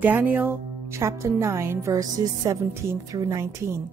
Daniel chapter 9, verses 17 through 19.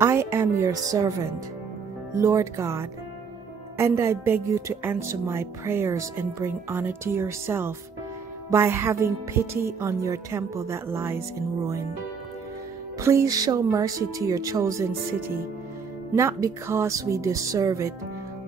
I am your servant, Lord God, and I beg you to answer my prayers and bring honor to yourself by having pity on your temple that lies in ruin. Please show mercy to your chosen city, not because we deserve it,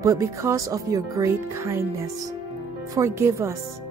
but because of your great kindness. Forgive us.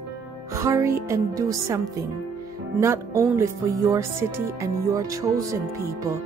Hurry and do something, not only for your city and your chosen people,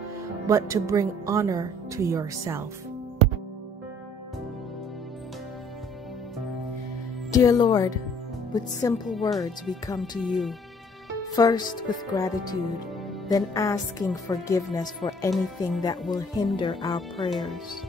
but to bring honor to yourself. Dear Lord, with simple words we come to you, first with gratitude, then asking forgiveness for anything that will hinder our prayers.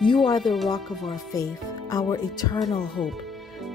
You are the rock of our faith, our eternal hope,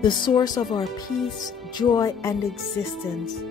the source of our peace, joy, and existence.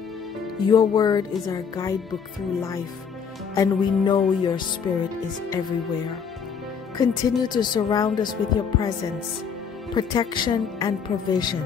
Your word is our guidebook through life, and we know your spirit is everywhere. Continue to surround us with your presence, protection, and provision.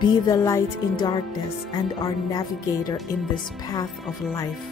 Be the light in darkness and our navigator in this path of life.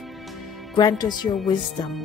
Grant us your wisdom,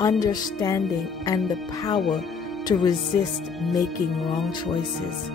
understanding, and the power to resist making wrong choices.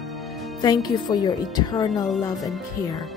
Thank you for your eternal love and care.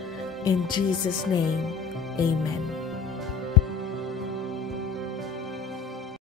In Jesus' name, Amen.